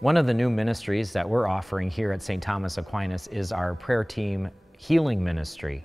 One of the new ministries that we're offering here at St. Thomas Aquinas is our prayer team healing ministry.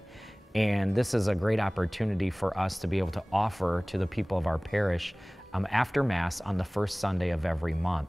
And this is a great opportunity for us to be able to offer to the people of our parish um, after Mass on the first Sunday of every month.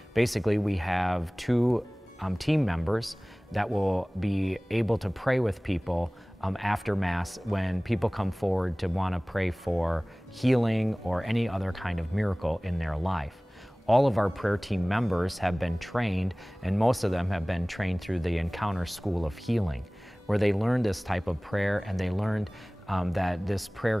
Basically, we have two um, team members that will be able to pray with people um, after Mass when people come forward to want to pray for healing or any other kind of miracle in their life all of our prayer team members have been trained, and most of them have been trained through the Encounter School of Healing, where they learned this type of prayer and they learned um, that this prayer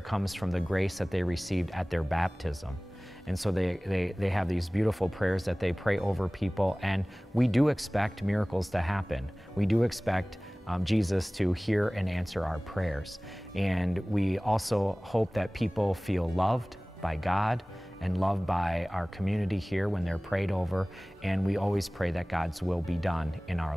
comes from the grace that they received at their baptism. And so they, they, they have these beautiful prayers that they pray over people, and we do expect miracles to happen. We do expect um, Jesus to hear and answer our prayers. And we also hope that people feel loved by God and loved by our community here when they're prayed over, and we always pray that God's will be done in our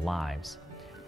lives.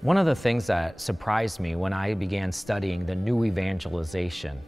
One of the things that surprised me when I began studying the new evangelization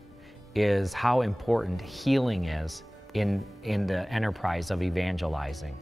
is how important healing is in, in the enterprise of evangelizing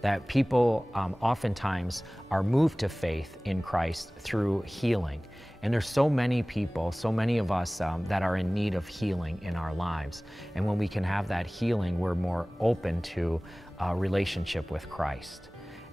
that people um, oftentimes are moved to faith in Christ through healing. And there's so many people, so many of us um, that are in need of healing in our lives. And when we can have that healing, we're more open to a relationship with Christ.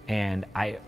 And I,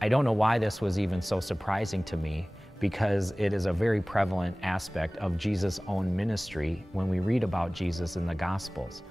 I don't know why this was even so surprising to me because it is a very prevalent aspect of Jesus' own ministry when we read about Jesus in the Gospels.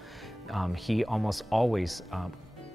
Um, he almost always um,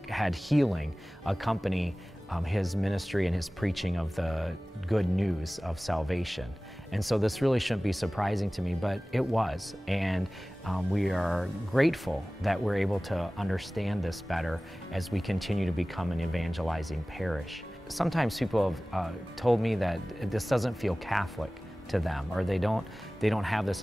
had healing accompany um, his ministry and his preaching of the good news of salvation. And so this really shouldn't be surprising to me, but it was. And um, we are grateful that we're able to understand this better as we continue to become an evangelizing parish. Sometimes people have uh, told me that this doesn't feel Catholic to them or they don't they don't have this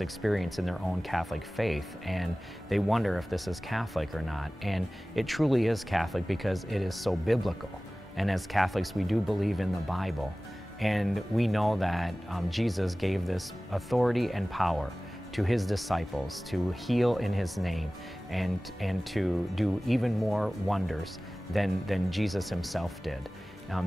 experience in their own Catholic faith and they wonder if this is Catholic or not. And it truly is Catholic because it is so biblical. And as Catholics we do believe in the Bible. And we know that um, Jesus gave this authority and power to his disciples to heal in his name and and to do even more wonders than than Jesus himself did. Um,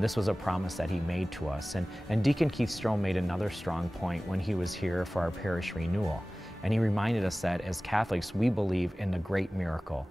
this was a promise that he made to us. And, and Deacon Keith Strohm made another strong point when he was here for our parish renewal. And he reminded us that as Catholics, we believe in the great miracle.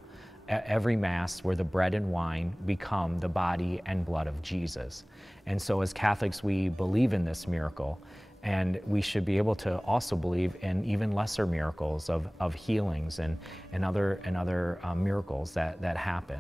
at Every Mass where the bread and wine become the body and blood of Jesus. And so as Catholics, we believe in this miracle. And we should be able to also believe in even lesser miracles of, of healings and, and other, and other um, miracles that, that happen.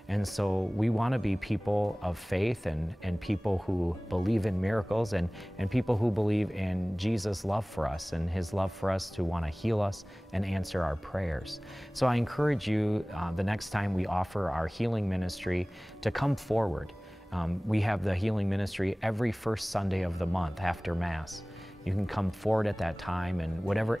And so we want to be people of faith and, and people who believe in miracles and, and people who believe in Jesus' love for us and his love for us to want to heal us and answer our prayers. So I encourage you uh, the next time we offer our healing ministry to come forward. Um, we have the healing ministry every first Sunday of the month after Mass. You can come forward at that time and whatever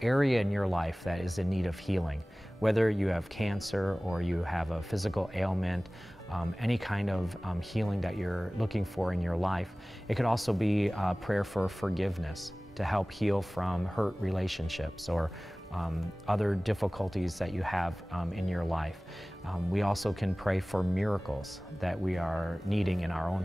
area in your life that is in need of healing, whether you have cancer or you have a physical ailment, um, any kind of um, healing that you're looking for in your life. It could also be a prayer for forgiveness to help heal from hurt relationships or um, other difficulties that you have um, in your life. Um, we also can pray for miracles that we are needing in our own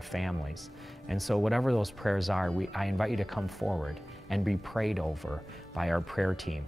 families. And so whatever those prayers are, we, I invite you to come forward and be prayed over by our prayer team.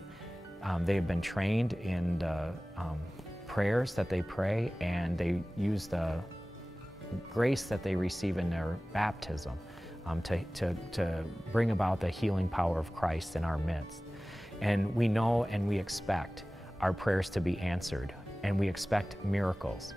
Um, they have been trained in the um, prayers that they pray and they use the grace that they receive in their baptism um, to, to, to bring about the healing power of Christ in our midst. And we know and we expect our prayers to be answered and we expect miracles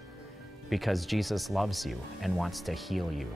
because Jesus loves you and wants to heal you.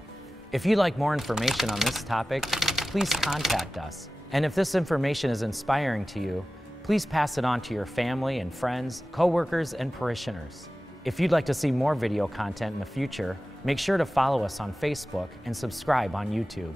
If you'd like more information on this topic, please contact us. And if this information is inspiring to you, please pass it on to your family and friends, coworkers, and parishioners. If you'd like to see more video content in the future, make sure to follow us on Facebook and subscribe on YouTube.